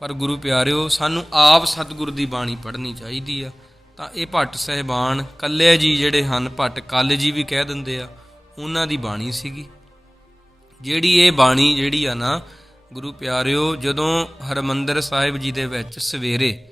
ਪਰ ਗੁਰੂ ਪਿਆਰਿਓ, ਸਾਨੂੰ ਆਪ ਸਤਿਗੁਰ ਦੀ ਬਾਣੀ ਪੜ੍ਹਨੀ ਚਾਹੀਦੀ ਆ। ਤਾਂ ਇਹ ਭੱਟ ਸਹਿਬਾਨ ਕੱਲੇ ਜੀ ਜਿਹੜੇ ਹਨ, ਭੱਟ ਕੱਲ ਜੀ ਵੀ ਕਹਿ ਦਿੰਦੇ ਆ, ਉਹਨਾਂ ਦੀ ਬਾਣੀ ਸੀਗੀ। ਜਿਹੜੀ ਇਹ ਬਾਣੀ ਜਿਹੜੀ ਆ ਨਾ, ਗੁਰੂ ਪਿਆਰਿਓ, ਜਦੋਂ ਹਰਮੰਦਰ ਸਾਹਿਬ ਜੀ ਦੇ ਵਿੱਚ ਸਵੇਰੇ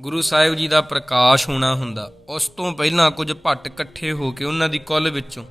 ਗੁਰੂ ਸਾਹਿਬ ਜੀ ਦਾ ਪ੍ਰਕਾਸ਼ ਹੋਣਾ ਹੁੰਦਾ, ਉਸ ਤੋਂ ਪਹਿਲਾਂ ਕੁਝ ਭੱਟ ਇਕੱਠੇ ਹੋ ਕੇ ਉਹਨਾਂ ਦੀ ਕੁੱਲ ਵਿੱਚੋਂ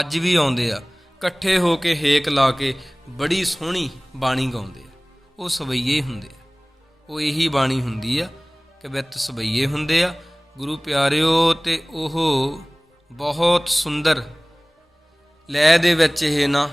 ਅੱਜ ਵੀ ਆਉਂਦੇ ਆ। ਇਕੱਠੇ ਹੋ ਕੇ ਹੇਕ ਲਾ ਕੇ ਬੜੀ ਸੋਹਣੀ ਬਾਣੀ ਗਾਉਂਦੇ ਆ। ਉਹ ਸਵਈਏ ਹੁੰਦੇ ਆ। ਉਹ ਇਹੀ ਬਾਣੀ ਹੁੰਦੀ ਆ ਕਿ ਵਿੱਚ ਸਵਈਏ ਹੁੰਦੇ ਆ। ਗੁਰੂ ਪਿਆਰਿਓ ਤੇ ਉਹ ਬਹੁਤ ਸੁੰਦਰ ਲੈ ਦੇ ਵਿੱਚ ਇਹ ਨਾ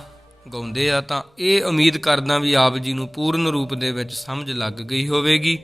ਗਾਉਂਦੇ ਆ ਤਾਂ ਇਹ ਉਮੀਦ ਕਰਦਾ ਵੀ ਆਪ ਜੀ ਨੂੰ ਪੂਰਨ ਰੂਪ ਦੇ ਵਿੱਚ ਸਮਝ ਲੱਗ ਗਈ ਹੋਵੇਗੀ।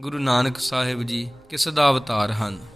ਗੁਰੂ ਨਾਨਕ ਸਾਹਿਬ ਜੀ ਕਿਸ ਦਾ ਅਵਤਾਰ ਹਨ?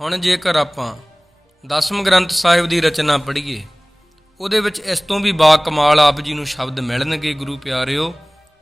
ਹੁਣ ਜੇਕਰ ਆਪਾਂ ਦਸਮ ਗ੍ਰੰਥ ਸਾਹਿਬ ਦੀ ਰਚਨਾ ਪੜ੍ਹੀਏ ਉਹਦੇ ਵਿੱਚ ਇਸ ਤੋਂ ਵੀ ਬਾ ਕਮਾਲ ਆਪ ਜੀ ਨੂੰ ਸ਼ਬਦ ਮਿਲਣਗੇ, ਗੁਰੂ ਪਿਆਰਿਓ।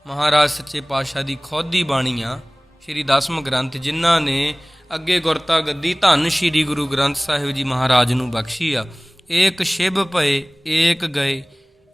ਮਹਾਰਾਜ ਸੱਚੇ ਪਾਤਸ਼ਾਹ ਦੀ ਖੋਦੀ ਦੀ ਬਾਣੀ ਆ ਸ਼੍ਰੀ ਦਸਮ ਗ੍ਰੰਥ, ਜਿਨ੍ਹਾਂ ਨੇ ਅੱਗੇ ਗੁਰਤਾ ਗੱਦੀ ਧੰਨ ਸ਼੍ਰੀ ਗੁਰੂ ਗ੍ਰੰਥ ਸਾਹਿਬ ਜੀ ਮਹਾਰਾਜ ਨੂੰ ਬਖਸ਼ੀ ਆ। ਏਕ ਸ਼ਿਵ ਭਏ, ਏਕ ਗਏ,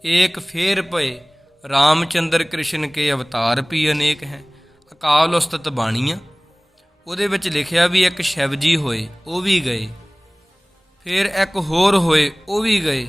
ਏਕ ਫੇਰ ਭਏ, ਰਾਮਚੰਦਰ ਕ੍ਰਿਸ਼ਨ ਕੇ ਅਵਤਾਰ ਵੀ ਅਨੇਕ ਹੈ। ਅਕਾਲ ਉਸਤਤ ਬਾਣੀਆਂ। ਉਹਦੇ ਵਿੱਚ ਲਿਖਿਆ ਵੀ ਇੱਕ ਸ਼ਿਵ ਜੀ ਹੋਏ, ਉਹ ਵੀ ਗਏ। ਫਿਰ ਇੱਕ ਹੋਰ ਹੋਏ, ਉਹ ਵੀ ਗਏ।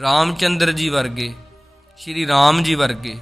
ਰਾਮਚੰਦਰ ਜੀ ਵਰਗੇ, ਸ਼੍ਰੀ ਰਾਮ ਜੀ ਵਰਗੇ,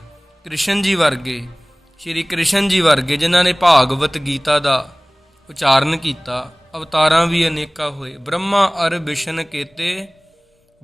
ਕ੍ਰਿਸ਼ਨ ਜੀ ਵਰਗੇ, ਸ਼੍ਰੀ ਕ੍ਰਿਸ਼ਨ ਜੀ ਵਰਗੇ, ਜਿਨ੍ਹਾਂ ਨੇ ਭਾਗਵਤ ਗੀਤਾ ਦਾ ਉਚਾਰਨ ਕੀਤਾ, ਅਵਤਾਰਾਂ ਵੀ ਅਨੇਕਾਂ ਹੋਏ। ਬ੍ਰਹਮਾ, ਅਰ, ਵਿਸ਼ਨ ਕੇਤੇ,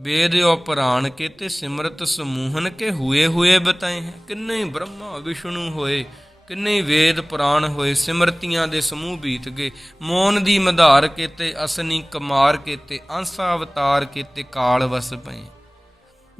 ਵੇਦ ਉਪਰਾਣ ਕੇਤੇ, ਸਿਮਰਤ ਸਮੂਹਨ ਕੇ ਹੋਏ ਹੋਏ ਬਤਾਏ ਹੈ। ਕਿੰਨੇ ਹੀ ਬ੍ਰਹਮਾ, ਵਿਸ਼ਨੂੰ ਹੋਏ, ਕਿੰਨੇ ਹੀ ਵੇਦ, ਪੁਰਾਣ ਹੋਏ, ਸਿਮਰਤੀਆਂ ਦੇ ਸਮੂਹ ਬੀਤ ਗਏ। ਮੌਨ ਦੀ ਮਧਾਰ ਕੀਤੇ, ਅਸਨੀ ਕਮਾਰ ਕੀਤੇ ਅੰਸਾ ਅਵਤਾਰ ਕੀਤੇ ਕਾਲ ਵਸ ਪਏ।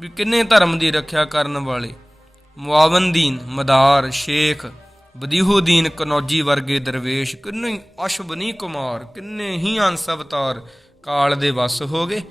ਵੀ ਕਿੰਨੇ ਧਰਮ ਦੀ ਰੱਖਿਆ ਕਰਨ ਵਾਲੇ? ਮੁਆਵਨਦੀਨ ਮਦਾਰ, ਸ਼ੇਖ ਬਦੀਹੂਦੀਨ ਕਨੌਜੀ ਵਰਗੇ ਦਰਵੇਸ਼, ਕਿੰਨੇ ਹੀ ਅਸ਼ਬਨੀ ਕੁਮਾਰ, ਕਿੰਨੇ ਹੀ ਅੰਸ ਅਵਤਾਰ ਕਾਲ ਦੇ ਵਸ ਹੋ ਗਏ।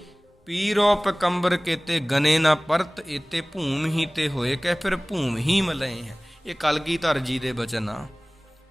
ਪੀਰੋ ਪਕੰਬਰ ਕੀਤੇ ਗਨੇ ਨਾ ਪਰਤ ਇਤੇ ਭੂਮ ਹੀ ਤੇ ਹੋਏ ਕਹਿ ਫਿਰ ਭੂਮ ਹੀ ਮਲਏ ਹੈ। ਇਹ ਕਲਗੀਧਰ ਜੀ ਦੇ ਬਚਨ। ਆ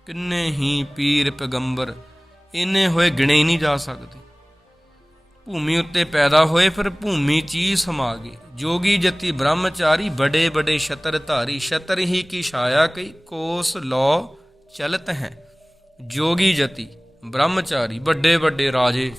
ਕਿੰਨੇ ਹੀ ਪੀਰ ਪੈਗੰਬਰ, ਇੰਨੇ ਹੋਏ ਗਿਣੇ ਨਹੀਂ ਜਾ ਸਕਦੇ। ਭੂਮੀ ਉੱਤੇ ਪੈਦਾ ਹੋਏ, ਫਿਰ ਭੂਮੀ ਚੀ ਸਮਾ ਗਏ ਜੋਗੀ ਜਤੀ ਬ੍ਰਹਮਚਾਰੀ ਬੜੇ ਬੜੇ ਛਤਰ ਧਾਰੀ ਛਤਰ ਹੀ ਕੀ ਛਾਇਆ ਕਈ, ਕੋਸ ਲੋ ਚਲਤ ਹੈ। ਜੋਗੀ ਜਤੀ ਬ੍ਰਹਮਚਾਰੀ, ਵੱਡੇ ਵੱਡੇ ਰਾਜੇ,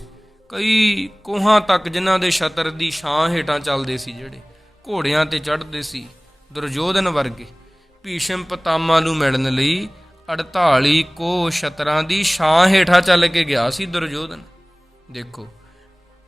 ਕਈ ਕੋਹਾਂ ਤੱਕ ਜਿਨ੍ਹਾਂ ਦੇ ਛਤਰ ਦੀ ਛਾਂ ਹੇਠਾਂ ਚੱਲਦੇ ਸੀ ਜਿਹੜੇ, ਘੋੜਿਆਂ ਤੇ ਚੜ੍ਹਦੇ ਸੀ, ਦੁਰਯੋਧਨ ਵਰਗੇ। ਭੀਸ਼ਮ ਪਤਾਮਾ ਨੂੰ ਮਿਲਣ ਲਈ 48 ਕੋ ਛਤਰਾਂ ਦੀ ਛਾਂ ਹੇਠਾਂ ਚੱਲ ਕੇ ਗਿਆ ਸੀ ਦੁਰਯੋਧਨ। ਦੇਖੋ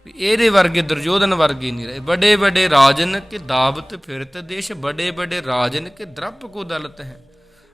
ਵੀ ਇਹਦੇ ਵਰਗੇ ਦੁਰਯੋਧਨ ਵਰਗੇ ਨਹੀਂ ਰਹੇ। ਬੜੇ ਵੱਡੇ ਰਾਜਨ ਕੇ ਦਾਵਤ ਫਿਰਤ ਦੇਸ਼ ਬੜੇ ਵੱਡੇ ਰਾਜਨ ਕੇ ਦਰਪ ਕੋ ਦਲਤ ਹੈ।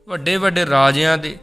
ਵੱਡੇ ਵੱਡੇ ਰਾਜਿਆਂ ਦੇ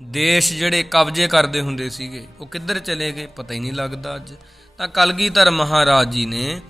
ਦੇਸ਼ ਜਿਹੜੇ ਕਬਜ਼ੇ ਕਰਦੇ ਹੁੰਦੇ ਸੀਗੇ, ਉਹ ਕਿੱਧਰ ਚਲੇ ਗਏ ਪਤਾ ਹੀ ਨਹੀਂ ਲੱਗਦਾ ਅੱਜ। ਤਾਂ ਕਲਗੀਧਰ ਮਹਾਰਾਜ ਜੀ ਨੇ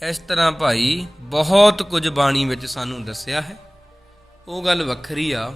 ਇਸ ਤਰ੍ਹਾਂ ਭਾਈ ਬਹੁਤ ਕੁਝ ਬਾਣੀ ਵਿੱਚ ਸਾਨੂੰ ਦੱਸਿਆ ਹੈ। ਉਹ ਗੱਲ ਵੱਖਰੀ ਆ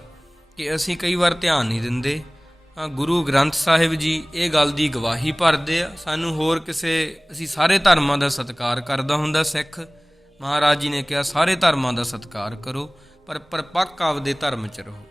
ਕਿ ਅਸੀਂ ਕਈ ਵਾਰ ਧਿਆਨ ਨਹੀਂ ਦਿੰਦੇ। ਗੁਰੂ ਗ੍ਰੰਥ ਸਾਹਿਬ ਜੀ ਇਹ ਗੱਲ ਦੀ ਗਵਾਹੀ ਭਰਦੇ ਆ। ਸਾਨੂੰ ਹੋਰ ਕਿਸੇ, ਅਸੀਂ ਸਾਰੇ ਧਰਮਾਂ ਦਾ ਸਤਿਕਾਰ ਕਰਦਾ ਹੁੰਦਾ ਸਿੱਖ। ਮਹਾਰਾਜ ਜੀ ਨੇ ਕਿਹਾ, ਸਾਰੇ ਧਰਮਾਂ ਦਾ ਸਤਿਕਾਰ ਕਰੋ, ਪਰ ਪਰਪੱਕ ਆਪਦੇ ਧਰਮ 'ਚ ਰਹੋ।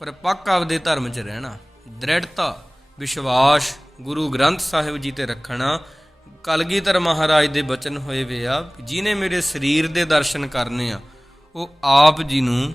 ਪਰਪੱਕ ਆਪਦੇ ਧਰਮ 'ਚ ਰਹਿਣਾ, ਦ੍ਰਿੜਤਾ, ਵਿਸ਼ਵਾਸ ਗੁਰੂ ਗ੍ਰੰਥ ਸਾਹਿਬ ਜੀ ਤੇ ਰੱਖਣਾ, ਕਲਗੀਧਰ ਮਹਾਰਾਜ ਦੇ ਬਚਨ ਹੋਏ ਵੇ ਆ ਜਿਨੇ ਮੇਰੇ ਸਰੀਰ ਦੇ ਦਰਸ਼ਨ ਕਰਨੇ ਆ, ਉਹ ਆਪ ਜੀ ਨੂੰ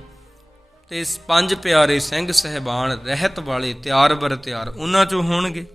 ਤੇ ਪੰਜ ਪਿਆਰੇ ਸਿੰਘ ਸਹਿਬਾਨ ਰਹਿਤ ਵਾਲੇ ਤਿਆਰ ਬਰ ਤਿਆਰ ਉਹਨਾਂ ਚੋਂ ਹੋਣਗੇ।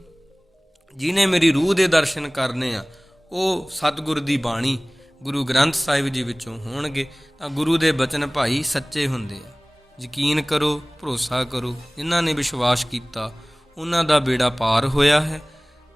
ਜਿਨੇ ਮੇਰੀ ਰੂਹ ਦੇ ਦਰਸ਼ਨ ਕਰਨੇ ਆ, ਉਹ ਸਤਿਗੁਰ ਦੀ ਬਾਣੀ ਗੁਰੂ ਗ੍ਰੰਥ ਸਾਹਿਬ ਜੀ ਵਿੱਚੋਂ ਹੋਣਗੇ। ਤਾਂ ਗੁਰੂ ਦੇ ਬਚਨ ਭਾਈ ਸੱਚੇ ਹੁੰਦੇ ਆ। ਯਕੀਨ ਕਰੋ, ਭਰੋਸਾ ਕਰੋ, ਜਿਨ੍ਹਾਂ ਨੇ ਵਿਸ਼ਵਾਸ ਕੀਤਾ, ਉਹਨਾਂ ਦਾ ਬੇੜਾ ਪਾਰ ਹੋਇਆ ਹੈ।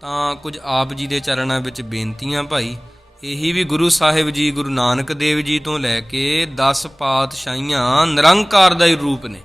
ਤਾਂ ਕੁਝ ਆਪ ਜੀ ਦੇ ਚਰਨਾਂ ਵਿੱਚ ਬੇਨਤੀਆਂ ਭਾਈ ਇਹੀ ਵੀ ਗੁਰੂ ਸਾਹਿਬ ਜੀ, ਗੁਰੂ ਨਾਨਕ ਦੇਵ ਜੀ ਤੋਂ ਲੈ ਕੇ 10 ਪਾਤਸ਼ਾਹੀਆਂ ਨਿਰੰਕਾਰ ਦਾ ਹੀ ਰੂਪ ਨੇ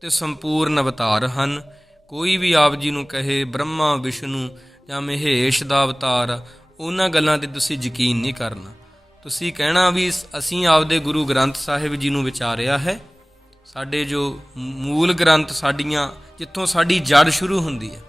ਤੇ ਸੰਪੂਰਨ ਅਵਤਾਰ ਹਨ। ਕੋਈ ਵੀ ਆਪ ਜੀ ਨੂੰ ਕਹੇ ਬ੍ਰਹਮਾ, ਵਿਸ਼ਨੂੰ ਜਾਂ ਮਹੇਸ਼ ਦਾ ਅਵਤਾਰ, ਉਹਨਾਂ ਗੱਲਾਂ ਤੇ ਤੁਸੀਂ ਯਕੀਨ ਨਹੀਂ ਕਰਨਾ। ਤੁਸੀਂ ਕਹਿਣਾ ਵੀ ਅਸੀਂ ਆਪਦੇ ਗੁਰੂ ਗ੍ਰੰਥ ਸਾਹਿਬ ਜੀ ਨੂੰ ਵਿਚਾਰਿਆ ਹੈ। ਸਾਡੇ ਜੋ ਮੂਲ ਗ੍ਰੰਥ ਸਾਡੀਆਂ, ਜਿੱਥੋਂ ਸਾਡੀ ਜੜ ਸ਼ੁਰੂ ਹੁੰਦੀ ਹੈ।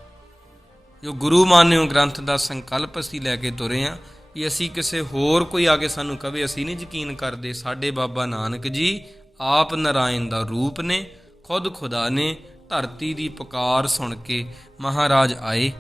ਜੋ ਗੁਰੂ ਮਾਨਿਓ ਗ੍ਰੰਥ ਦਾ ਸੰਕਲਪ ਅਸੀਂ ਲੈ ਕੇ ਤੁਰੇ ਆ ਵੀ ਅਸੀਂ ਕਿਸੇ ਹੋਰ ਕੋਈ ਆ ਕੇ ਸਾਨੂੰ ਕਵੇ, ਅਸੀਂ ਨਹੀਂ ਯਕੀਨ ਕਰਦੇ, ਸਾਡੇ ਬਾਬਾ ਨਾਨਕ ਜੀ ਆਪ ਨਰਾਇਣ ਦਾ ਰੂਪ ਨੇ, ਖੁਦ ਖੁਦਾ ਨੇ ਧਰਤੀ ਦੀ ਪੁਕਾਰ ਸੁਣ ਕੇ ਮਹਾਰਾਜ ਆਏ।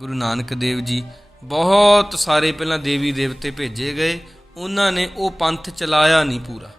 ਗੁਰੂ ਨਾਨਕ ਦੇਵ ਜੀ ਬਹੁਤ ਸਾਰੇ ਪਹਿਲਾਂ ਦੇਵੀ ਦੇਵਤੇ ਭੇਜੇ ਗਏ, ਉਹਨਾਂ ਨੇ ਉਹ ਪੰਥ ਚਲਾਇਆ ਨਹੀਂ ਪੂਰਾ।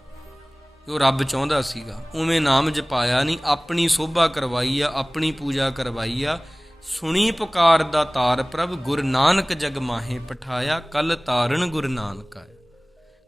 ਜੋ ਰੱਬ ਚਾਹੁੰਦਾ ਸੀਗਾ, ਉਵੇਂ ਨਾਮ ਜਪਾਇਆ ਨਹੀਂ, ਆਪਣੀ ਸੋਭਾ ਕਰਵਾਈ ਆ, ਆਪਣੀ ਪੂਜਾ ਕਰਵਾਈ ਆ ਸੁਣੀ ਪੁਕਾਰ ਦਾ ਤਾਰ ਪ੍ਰਭ, ਗੁਰ ਨਾਨਕ ਜਗ ਮਾਹੇ ਪਠਾਇਆ, ਕਲ ਤਾਰਨ ਗੁਰ ਨਾਨਕ ਆਇਆ।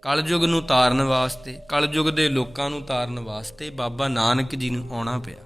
ਕਲਯੁਗ ਨੂੰ ਤਾਰਨ ਵਾਸਤੇ, ਕਲਯੁਗ ਦੇ ਲੋਕਾਂ ਨੂੰ ਤਾਰਨ ਵਾਸਤੇ ਬਾਬਾ ਨਾਨਕ ਜੀ ਨੂੰ ਆਉਣਾ ਪਿਆ।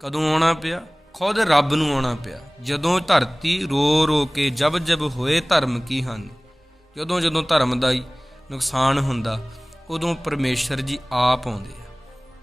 ਕਦੋਂ ਆਉਣਾ ਪਿਆ? ਖੁਦ ਰੱਬ ਨੂੰ ਆਉਣਾ ਪਿਆ। ਜਦੋਂ ਧਰਤੀ ਰੋ ਰੋ ਕੇ ਜਬ ਜਬ ਹੋਏ ਧਰਮ ਕੀ ਹਨ? ਜਦੋਂ ਜਦੋਂ ਧਰਮ ਦਾ ਹੀ ਨੁਕਸਾਨ ਹੁੰਦਾ, ਉਦੋਂ ਪਰਮੇਸ਼ਰ ਜੀ ਆਪ ਆਉਂਦੇ ਆ।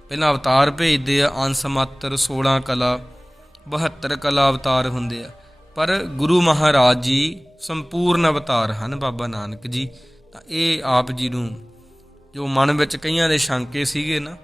ਪਹਿਲਾਂ ਅਵਤਾਰ ਭੇਜਦੇ ਆ ਅੰਸ ਮਾਤਰ 16 ਕਲਾ 72 ਕਲਾ ਅਵਤਾਰ ਹੁੰਦੇ ਆ। ਪਰ ਗੁਰੂ ਮਹਾਰਾਜ ਜੀ ਸੰਪੂਰਨ ਅਵਤਾਰ ਹਨ ਬਾਬਾ ਨਾਨਕ ਜੀ। ਤਾਂ ਇਹ ਆਪ ਜੀ ਨੂੰ ਜੋ ਮਨ ਵਿੱਚ ਕਈਆਂ ਦੇ ਸ਼ੰਕੇ ਸੀਗੇ ਨਾ,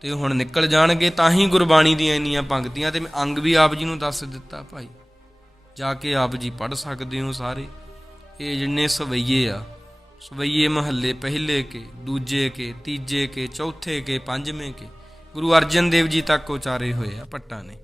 ਤੇ ਹੁਣ ਨਿਕਲ ਜਾਣਗੇ, ਤਾਂ ਹੀ ਗੁਰਬਾਣੀ ਦੀਆਂ ਇੰਨੀਆਂ ਪੰਕਤੀਆਂ, ਤੇ ਮੈਂ ਅੰਗ ਵੀ ਆਪ ਜੀ ਨੂੰ ਦੱਸ ਦਿੱਤਾ ਭਾਈ। ਜਾ ਕੇ ਆਪ ਜੀ ਪੜ੍ਹ ਸਕਦੇ ਹੋ ਸਾਰੇ। ਇਹ ਜਿੰਨੇ ਸਵਈਏ ਆ, ਸਵਈਏ ਮਹੱਲੇ ਪਹਿਲੇ ਕੇ, ਦੂਜੇ ਕੇ, ਤੀਜੇ ਕੇ, ਚੌਥੇ ਕੇ, ਪੰਜਵੇਂ ਕੇ, ਗੁਰੂ ਅਰਜਨ ਦੇਵ ਜੀ ਤੱਕ ਉਚਾਰੇ ਹੋਏ ਆ ਪੱਟਾਂ ਨੇ।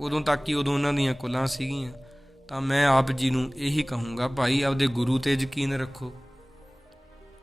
ਉਦੋਂ ਤੱਕ ਕਿ ਉਦੋਂ ਉਹਨਾਂ ਦੀਆਂ ਕੁਲਾਂ ਸੀਗੀਆਂ। ਤਾਂ ਮੈਂ ਆਪ ਜੀ ਨੂੰ ਇਹੀ ਕਹੂੰਗਾ, ਭਾਈ ਆਪਦੇ ਗੁਰੂ ਤੇ ਯਕੀਨ ਰੱਖੋ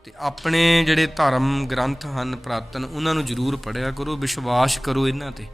ਤੇ ਆਪਣੇ ਜਿਹੜੇ ਧਰਮ ਗ੍ਰੰਥ ਹਨ ਪ੍ਰਾਤਨ, ਉਹਨਾਂ ਨੂੰ ਜ਼ਰੂਰ ਪੜਿਆ ਕਰੋ, ਵਿਸ਼ਵਾਸ ਕਰੋ ਇਹਨਾਂ ਤੇ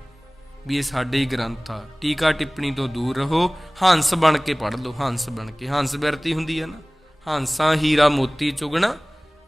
ਵੀ ਇਹ ਸਾਡੇ ਹੀ ਗ੍ਰੰਥ ਆ। ਟੀਕਾ ਟਿੱਪਣੀ ਤੋਂ ਦੂਰ ਰਹੋ, ਹੰਸ ਬਣ ਕੇ ਪੜ ਲਓ, ਹੰਸ ਬਣ ਕੇ। ਹੰਸ ਬਿਰਤੀ ਹੁੰਦੀ ਹੈ ਨਾ, ਹੰਸਾਂ ਹੀਰਾ ਮੋਤੀ ਚੁਗਣਾ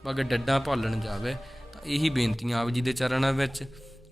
ਬਗ ਡੱਡਾ ਭਾਲਣ ਜਾਵੇ, ਤਾਂ ਇਹੀ ਬੇਨਤੀਆਂ ਆਪ ਜੀ ਦੇ ਚਰਨਾਂ ਵਿੱਚ।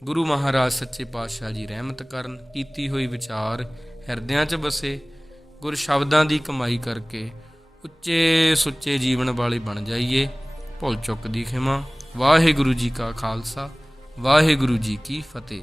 ਗੁਰੂ ਮਹਾਰਾਜ ਸੱਚੇ ਪਾਤਸ਼ਾਹ ਜੀ ਰਹਿਮਤ ਕਰਨ, ਕੀਤੀ ਹੋਈ ਵਿਚਾਰ ਹਿਰਦਿਆਂ 'ਚ ਬਸੇ, ਗੁਰ ਸ਼ਬਦਾਂ ਦੀ ਕਮਾਈ ਕਰਕੇ ਉੱਚੇ ਸੁੱਚੇ ਜੀਵਨ ਵਾਲੇ ਬਣ ਜਾਈਏ, ਭੁੱਲ ਚੁੱਕ ਦੀ ਖਿਮਾ। ਵਾਹਿਗੁਰੂ ਜੀ ਕਾ ਖਾਲਸਾ, ਵਾਹਿਗੁਰੂ ਜੀ ਕੀ ਫਤਿਹ।